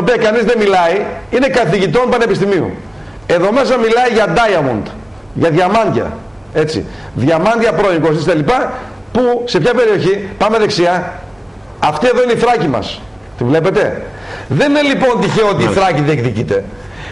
οποία κανείς δεν μιλάει είναι καθηγητών πανεπιστημίου. Εδώ μέσα μιλάει για diamond, για διαμάντια. Έτσι. Διαμάντια πρώην τα λοιπά, που σε ποια περιοχή, πάμε δεξιά, αυτή εδώ είναι η φράκη μας. Τη βλέπετε; Δεν είναι λοιπόν τυχαίο ότι η φράκη διεκδικείται.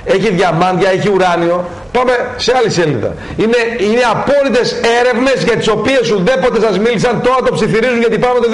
Έχει διαμάντια, έχει ουράνιο. Πάμε σε άλλη σελίδα. Είναι, είναι απόλυτες έρευνες για τις οποίες ουδέποτε σας μίλησαν, τώρα το ψιθυρίζουν γιατί πάμε το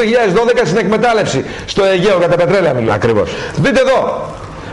2012 στην εκμετάλλευση στο Αιγαίο για τα πετρέλαια μιλάω. Ακριβώς. Δείτε εδώ.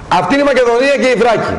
Αυτή είναι η Μακεδονία και η Θράκη.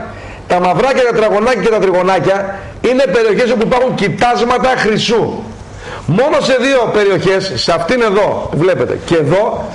Τα μαυράκια, τα τραγωνάκια και τα τριγωνάκια είναι περιοχές όπου υπάρχουν κοιτάσματα χρυσού. Μόνο σε δύο περιοχές, σε αυτήν εδώ βλέπετε και εδώ,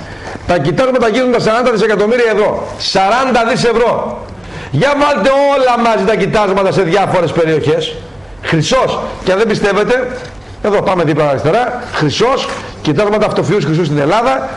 τα κοιτάσματα γίνουν τα 40 δισεκατομμύρια ευρώ. 40 δις ευρώ. Για βάλτε όλα μαζί τα κοιτάσματα σε διάφορες περιοχές. Χρυσός. Και αν δεν πιστεύετε, εδώ πάμε δίπλα αριστερά, χρυσός, κοιτάσματα αυτοφιούς χρυσού στην Ελλάδα,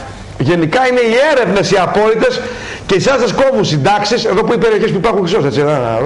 Γενικά είναι οι έρευνες οι απόλυτες και εσάς σας κόβουν συντάξεις, εδώ που οι περιοχές που υπάρχουν χρυσός, έτσι,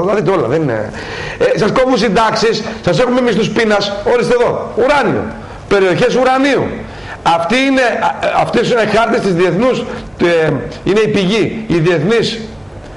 να δείτε όλα, δεν είναι. Ε, σας κόβουν συντάξεις, σας έχουμε μισθού πείνας, ορίστε εδώ, ουράνιο. Περιοχές ουρανίου. Αυτή είναι, αυτές είναι χάρτες της διεθνούς, ε, είναι η πηγή, η Διεθνής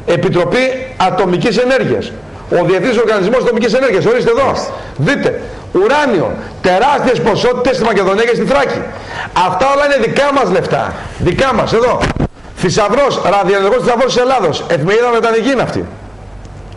Επιτροπή Ατομικής Ενέργειας. Ο Διεθνής Οργανισμός Ατομικής Ενέργειας, ορίστε εδώ, δείτε, ουράνιο, τεράστιες ποσότητες στη Μακεδονία και στη Θράκη. Αυτά όλα είναι δικά μας λεφτά. Δικά μας, εδώ. Θησαυρός, ραδιενεργός θησαυρός της Ελλάδος. Εφημερίδα Βρετανική είναι αυτή.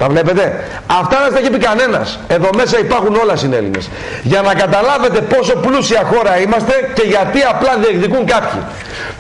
Τα βλέπετε; Αυτά δεν τα έχει πει κανένας. Εδώ μέσα υπάρχουν όλα συνέλληνες. Για να καταλάβετε πόσο πλούσια χώρα είμαστε και γιατί απλά διεκδικούν κάποιοι.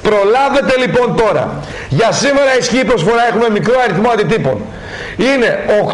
Προλάβετε λοιπόν τώρα. Για σήμερα ισχύει προσφορά. Έχουμε μικρό αριθμό αντιτύπων. Είναι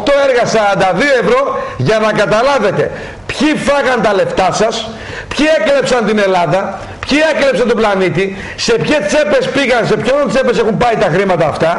8 έργα 42 ευρώ για να καταλάβετε ποιοι φάγαν τα λεφτά σας, ποιοι έκλεψαν την Ελλάδα, ποιοι έκλεψαν τον πλανήτη, σε ποιες τσέπες πήγαν, σε ποιον τσέπες έχουν πάει τα χρήματα αυτά.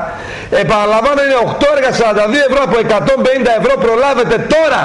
Επαναλαμβάνω είναι 8 έργα 42 ευρώ από 150 ευρώ προλάβετε τώρα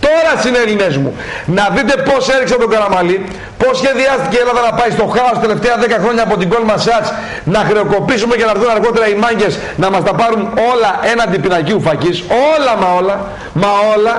Τώρα συνέλληνες μου, να δείτε πώς έριξε τον Καραμαλή, πώς σχεδιάστηκε η Ελλάδα να πάει στο χάος τα τελευταία 10 χρόνια από την Goldman Sachs, να χρεοκοπήσουμε και να έρθουν αργότερα οι μάγκες να μας τα πάρουν όλα έναντι πινακίου φακής, όλα μα όλα, μα όλα,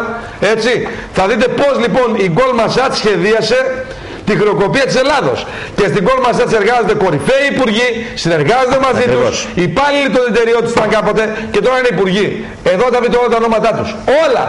έτσι. Θα δείτε πώς λοιπόν η Goldman Sachs σχεδίασε τη χρεοκοπία της Ελλάδος. Και στην κόρμα μας έτσι εργάζονται κορυφαίοι υπουργοί, συνεργάζονται μαζί τους, τους, υπάλληλοι των εταιριών τους ήταν κάποτε και τώρα είναι υπουργοί. Εδώ τα βρείτε όλα τα ονόματά τους. Όλα.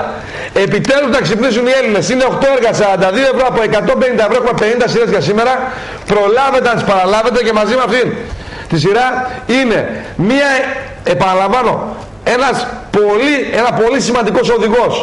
Επιτέλους να ξυπνήσουν οι Έλληνες. Είναι 8 έργα, 42 ευρώ από 150 ευρώ, έχουμε 50 σειρές για σήμερα. Προλάβετε να τις παραλάβετε και μαζί με αυτήν. Τη σειρά είναι μία, επαναλαμβάνω, ένας πολύ, ένα πολύ σημαντικός οδηγός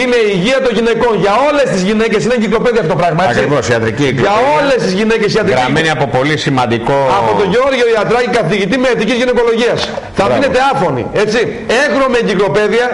είναι η υγεία των γυναικών. Για όλες τις γυναίκες είναι εγκυκλοπαίδεια αυτό το πράγμα. Έτσι. Ακριβώς, ιατρική Για όλες τις γυναίκες ιατρική. Γραμμένη από πολύ σημαντικό... Από τον Γεώργιο Ιατράκη, καθηγητή με αιτικής γυναικολογίας. Θα μείνετε άφωνοι. Έτσι. Έχρωμε εγκυκλοπαίδεια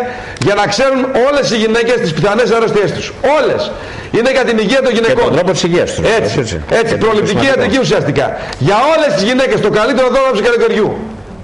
για να ξέρουν όλες οι γυναίκες τις πιθανές αρρωστίες τους. Όλες. Είναι για την υγεία των γυναικών. Και τον τρόπο της υγείας τους. Έτσι, έτσι, έτσι, προληπτική ιατρική ουσιαστικά. Για όλες τις γυναίκες το καλύτερο δώρο τους καλοκαιριού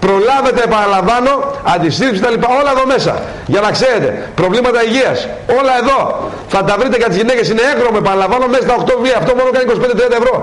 προλάβετε επαναλαμβάνω αντιστήριξη τα λοιπά. Όλα εδώ μέσα. Για να ξέρετε προβλήματα υγείας. Όλα εδώ. Θα τα βρείτε για τις γυναίκες. Είναι έγχρωμο επαναλαμβάνω μέσα στα 8 βία. Αυτό μόνο κάνει 25-30 ευρώ.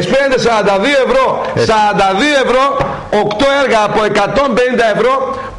Εσπένετε 42 ευρώ. 42 ευρώ. 8 έργα από 150 ευρώ.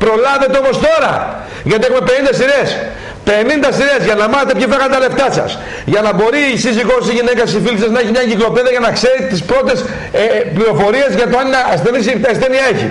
Προλάβετε όμως τώρα. Γιατί έχουμε 50 σειρές. 50 σειρές. Για να μάθετε ποιοι φάγανε τα λεφτά σας. Για να μπορεί η σύζυγός η γυναίκα η φίλη σας να έχει μια κυκλοπαίδα για να ξέρει τις πρώτες ε, ε πληροφορίες για το αν είναι ασθενής ή ασθένεια έχει.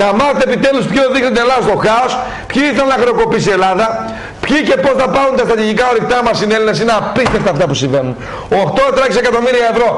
Να μάθετε επιτέλους ποιο δείχνει την Ελλάδα στο χάος, ποιοι ήθελαν να χρεοκοπήσει η Ελλάδα, ποιοι και πώς θα πάρουν τα στρατηγικά ορυκτά μας οι Έλληνες. Είναι απίστευτα αυτά που συμβαίνουν. 8 τράξει εκατομμύρια ευρώ.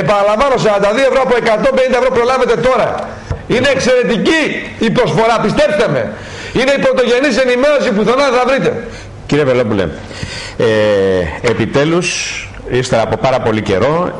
Επαναλαμβάνω 42 ευρώ από 150 ευρώ προλάβετε τώρα. Είναι εξαιρετική η προσφορά, πιστέψτε με. Είναι η πρωτογενής ενημέρωση που θα θα βρείτε. Κύριε Βελόπουλε, ε, επιτέλους, ύστερα από πάρα πολύ καιρό,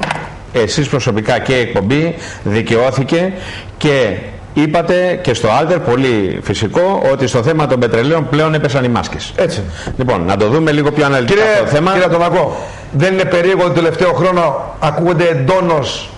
εσείς προσωπικά και η εκπομπή δικαιώθηκε και είπατε και στο Άλτερ, πολύ φυσικό, ότι στο θέμα των πετρελαίων πλέον έπεσαν οι μάσκες. Έτσι. Λοιπόν, να το δούμε λίγο πιο αναλυτικά κύριε, το θέμα. Κύριε Τονακό, δεν είναι περίεργο ότι το τελευταίο χρόνο ακούγονται εντόνως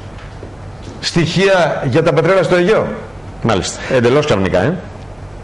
στοιχεία για τα πετρέλαια στο Αιγαίο; Μάλιστα. Εντελώς κανονικά, ε.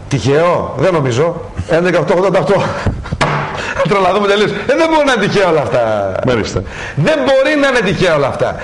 Τυχαίο, δεν νομίζω. 11.888. Τρολαδούμε τελείως. Ε, δεν μπορεί να είναι τυχαία όλα αυτά. Μάλιστα. Δεν μπορεί να είναι τυχαία όλα αυτά.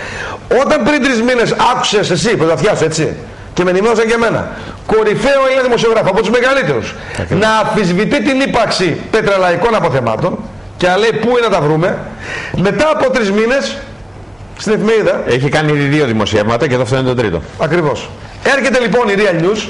Όταν πριν τρεις μήνες άκουσες εσύ, πρωταθιά έτσι, και με ενημέρωσαν και εμένα, κορυφαίο είναι δημοσιογράφο από τους μεγαλύτερους, να αμφισβητεί την ύπαρξη πετρελαϊκών αποθεμάτων και να λέει πού είναι να τα βρούμε, μετά από τρεις μήνες στην εφημερίδα. Έχει κάνει ήδη δύο δημοσιεύματα και εδώ αυτό είναι το τρίτο. Ακριβώς. Έρχεται λοιπόν η Real News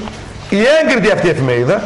η έγκριτη αυτή εφημερίδα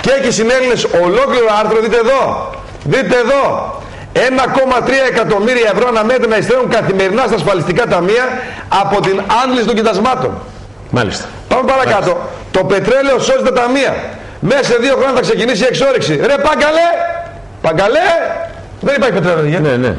και έχει συνέλληνες ολόκληρο άρθρο, δείτε εδώ, δείτε εδώ, 1,3 εκατομμύρια ευρώ αναμένεται να εισφέρουν καθημερινά στα ασφαλιστικά ταμεία από την άντληση των κοιτασμάτων. Μάλιστα. Πάμε παρακάτω. Το πετρέλαιο σώζει τα ταμεία. Μέσα σε δύο χρόνια θα ξεκινήσει η εξόριξη. Ρε Παγκαλέ! Παγκαλέ! Δεν υπάρχει πετρέλαιο. Ναι, ναι.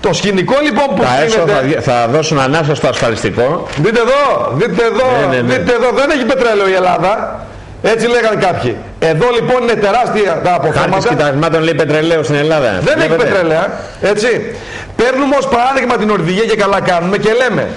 Το σκηνικό λοιπόν που Τα έσω γίνεται... θα, θα δώσουν ανάσα στο ασφαλιστικό. Δείτε εδώ, δείτε εδώ, Ναι, ναι, ναι. δείτε εδώ. Δεν έχει πετρέλαιο η Ελλάδα. Έτσι λέγανε κάποιοι. Εδώ λοιπόν είναι τεράστια τα Χάρτης αποθέματα. κοιτασμάτων λέει πετρελαίου στην Ελλάδα. Δεν έχει Βλέπετε. πετρέλαια, έτσι. Παίρνουμε ως παράδειγμα την Ορβηγία και καλά κάνουμε και λέμε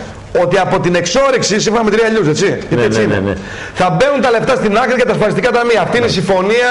ότι από την εξόρυξη, σύμφωνα με τρία αλλιούς, έτσι, γιατί Ναι, έτσι ναι, είναι, ναι, ναι. θα μπαίνουν τα λεφτά στην άκρη για τα ασφαλιστικά ταμεία. Αυτή είναι η συμφωνία,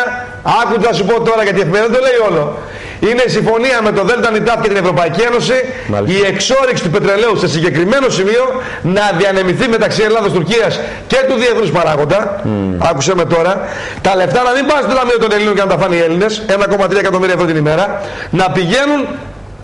άκου τι θα σου πω τώρα γιατί η εφημερίδα δεν το λέει όλο. Είναι η συμφωνία με το ΔΝΤ και την Ευρωπαϊκή Ένωση Μάλιστα. η εξόρυξη του πετρελαίου σε συγκεκριμένο σημείο να διανεμηθεί μεταξύ Ελλάδος Τουρκίας και του διεθνούς παράγοντα. Άκουσε με τώρα. Τα λεφτά να μην πάνε στο Ταμείο των Ελλήνων και να τα φάνε οι Έλληνες, 1,3 εκατομμύρια ευρώ την ημέρα, να πηγαίνουν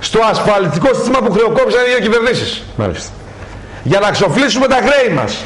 στο ασφαλιστικό σύστημα που χρεοκόπησαν οι δύο κυβερνήσεις Μάλιστα. Για να ξοφλήσουμε τα χρέη μας.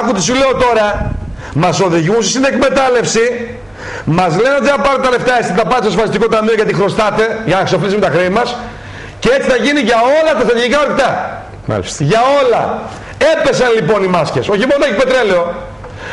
Άκου τι σου λέω τώρα. Μας οδηγούν στην εκμετάλλευση. Μας λένε ότι δεν πάρετε τα λεφτά εσείς τα πάτε στο ασφαλιστικό ταμείο γιατί χρωστάτε για να ξοφλήσουμε τα χρέη μας. Και έτσι θα γίνει για όλα τα στρατηγικά ορυκτά. Μάλιστα. Για όλα. Έπεσαν λοιπόν οι μάσκες. Όχι μόνο έχει πετρέλαιο,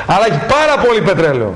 αλλά έχει πάρα πολύ πετρέλαιο.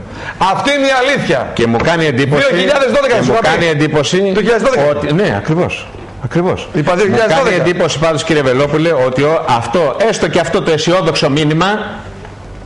Αυτή είναι η αλήθεια. Και μου κάνει εντύπωση. 2012 και σου μου είχα πει. κάνει εντύπωση. Το 2012. Ότι, ναι, ακριβώς. Ακριβώς. Είπα Μου 2012. κάνει εντύπωση πάντως κύριε Βελόπουλε ότι ο- αυτό, έστω και αυτό το αισιόδοξο μήνυμα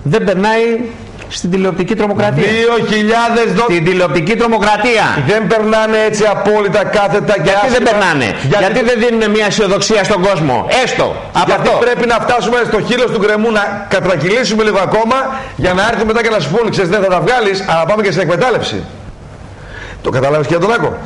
δεν περνάει στην τηλεοπτική τρομοκρατία. 2012. Στην τηλεοπτική τρομοκρατία. Δεν περνάνε έτσι απόλυτα κάθετα και Γιατί δεν άσχημα. περνάνε; Γιατί, δεν δίνουν μια αισιοδοξία στον κόσμο; Έστω. Από Γιατί αυτό. πρέπει να φτάσουμε στο χείλος του γκρεμού να κατρακυλήσουμε λίγο ακόμα για να έρθουν μετά και να σου πούνε ξέρεις δεν θα τα βγάλεις αλλά πάμε και στην εκμετάλλευση. Το καταλάβεις και για τον Άκο.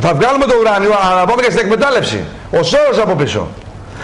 Θα βγάλουμε το ουράνιο αλλά πάμε και στην εκμετάλλευση. Ο Σόρος από πίσω.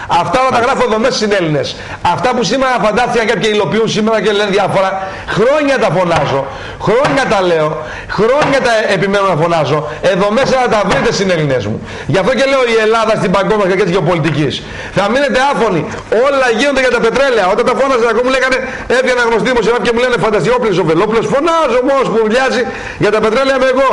Αυτά όλα τα γράφω εδώ μέσα στις Έλληνες. Αυτά που σήμερα φαντάστηκαν κάποιοι υλοποιούν σήμερα και λένε διάφορα. Χρόνια τα φωνάζω. Χρόνια τα λέω. Χρόνια τα επιμένω να φωνάζω. Εδώ μέσα να τα βρείτε στις Έλληνες μου. Γι' αυτό και λέω η Ελλάδα στην παγκόσμια κακές γεωπολιτικής. Θα μείνετε άφωνοι. Όλα γίνονται για τα πετρέλαια. Όταν τα φώναζα ακόμα μου λέγανε έβγαινα γνωστοί δημοσιογράφοι και μου λένε Φαντασιόπλης ο Βελόπουλος. Φωνάζω μόνος που βουλιάζει για τα πετρέλαια είμαι εγώ.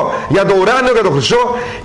Για το ουράνιο, για το χρυσό.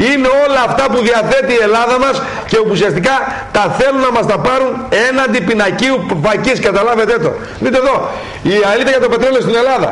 Είναι όλα αυτά που διαθέτει η Ελλάδα μας και που ουσιαστικά τα θέλουν να μας τα πάρουν έναντι πινακίου φακής. Καταλάβετε το. Δείτε εδώ. Η αλήθεια για το πετρέλαιο στην Ελλάδα.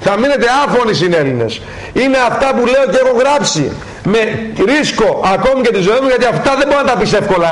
Θα μείνετε άφωνοι συνέλληνες. Είναι αυτά που λέω και έχω γράψει. Με ρίσκο ακόμη και τη ζωή μου γιατί αυτά δεν μπορώ να τα πεις εύκολα.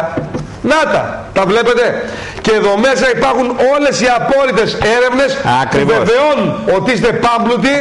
Να τα, τα βλέπετε. Και εδώ μέσα υπάρχουν όλες οι απόρριτες έρευνες που Ακριβώς. βεβαιώνουν ότι είστε πάμπλουτοι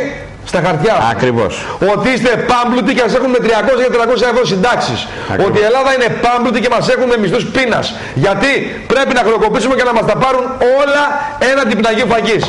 στα χαρτιά. Ακριβώς. Ότι είστε πάμπλουτοι και μας έχουν με 300 και 400 ευρώ συντάξεις. Ακριβώς. Ότι η Ελλάδα είναι πάμπλουτη και μας έχουν με μισθούς πείνας. Γιατί πρέπει να χρεοκοπήσουμε και να μας τα πάρουν όλα έναντι πιναγίου φαγής.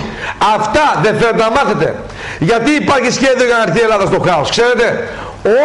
Αυτά δεν θέλετε να μάθετε. Γιατί υπάρχει σχέδιο για να έρθει η Ελλάδα στο χάος. Ξέρετε,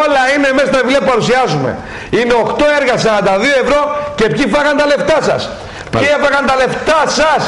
όλα είναι μέσα στα βιβλία που παρουσιάζουμε. Είναι 8 έργα 42 ευρώ και ποιοι φάγαν τα λεφτά σας; Ποιοι έφαγαν τα λεφτά σας,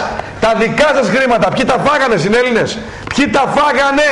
τα δικά σας χρήματα. Ποιοι τα φάγανε συνέλληνες; Ποιοι τα φάγανε;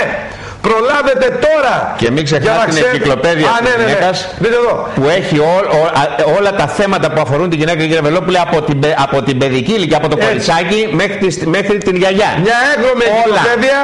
Προλάβετε τώρα. Και μην ξεχνάτε Για να την ξέρετε- εγκυκλοπαίδεια Α, της ναι, ναι, ναι. γυναίκας. Δείτε εδώ. που έχει ό- ό- α- όλα τα θέματα που αφορούν την γυναίκα κύριε Βελόπουλε από την, παι- από την παιδική ηλικία, από το Έτσι. κοριτσάκι μέχρι, τη, μέχρι την γιαγιά. Μια έγχρωμη Όλα. εγκυκλοπαίδεια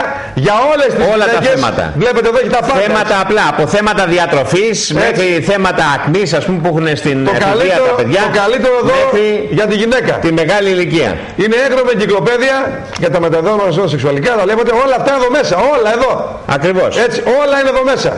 για όλες τις Όλα τα γυναίκες. θέματα. Βλέπετε εδώ έχει τα πάντα. Θέματα απλά, από θέματα διατροφής μέχρι θέματα ακμής ας πούμε που έχουν στην Το εφηβεία καλύτερο, τα παιδιά το καλύτερο εδώ μέχρι για τη γυναίκα. τη μεγάλη ηλικία. Είναι έγχρωμη εγκυκλοπαίδεια για τα μεταδόμενα σεξουαλικά. Τα βλέπετε όλα αυτά εδώ μέσα. Όλα εδώ. Ακριβώς. Έτσι, όλα είναι εδώ μέσα.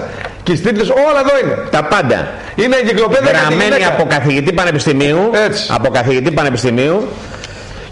Και οι στήλες όλα εδώ είναι. Τα πάντα. Είναι εγκυκλοπαίδεια για τη Γραμμένη γυναίκα. από καθηγητή πανεπιστημίου. Έτσι. Από καθηγητή πανεπιστημίου.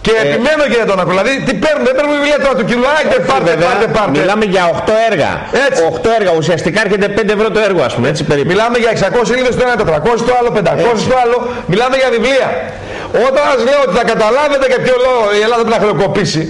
Και επιμένω και για τον Ακολα. Δηλαδή, τι παίρνουν, δεν παίρνουν βιβλία τώρα του κιλουάκια. Πάρτε, Βέβαια, πάρτε, πάρτε. μιλάμε για 8 έργα. Έτσι. 8 έργα. Ουσιαστικά έρχεται 5 ευρώ το έργο, ας πούμε. Έτσι περίπου. Μιλάμε για 600 σελίδες το ένα, 400 το άλλο, 500 το άλλο. Μιλάμε για βιβλία. Όταν σας λέω ότι θα καταλάβετε για ποιο λόγο η Ελλάδα πρέπει να χρεοκοπήσει,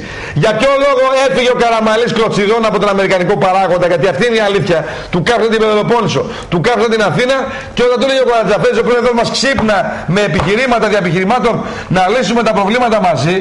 για ποιο λόγο έφυγε ο Καραμαλής Κλωτσιδών από τον Αμερικανικό παράγοντα, γιατί αυτή είναι η αλήθεια. Του κάψαν την Πελοπόννησο, του κάψαν την Αθήνα και όταν του λέει ο Καρατζαφέρης ο οποίος εδώ μας ξύπνα με επιχειρήματα δια επιχειρημάτων να λύσουμε τα προβλήματα μαζί,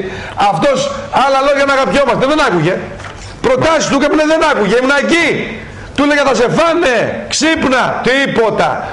αυτός άλλα λόγια να αγαπιόμαστε. Δεν άκουγε. Προτάσεις του έπαιρνε δεν άκουγε. Ήμουν εκεί. Του έλεγα θα σε φάνε. Ξύπνα. Τίποτα.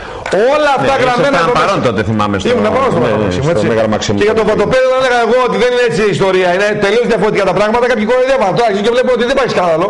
Όλα αυτά Ναι, γραμμένα ήσασταν εδώ παρόν μέσα. τότε, θυμάμαι, στο- Ήμουν παρόν στο ναι, Μεγάλο ναι, Μαξίμου, στο έτσι. Μεγάλο Μαξίμου. Και για το Βατοπέδιο δεν έλεγα εγώ ότι δεν είναι έτσι η ιστορία. Είναι τελείως διαφορετικά τα πράγματα. Κάποιοι κοροϊδεύαν. Τώρα αρχίζω και βλέπω ότι δεν υπάρχει σκάνδαλο.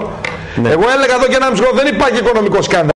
Εγώ έλεγα εδώ και ένα μισό δεν υπάρχει οικονομικό σκάνδαλο.